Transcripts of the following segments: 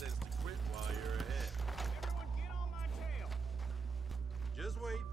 sense to quit while you're ahead. Everyone get on my tail! Just wait.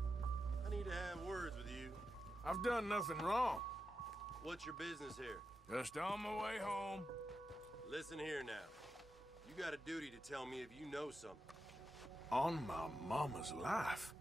I need to have words with you. I've done nothing wrong. What's your business here? Just on my way home. Listen here now. You got a duty to tell me if you know something. On my mama's life.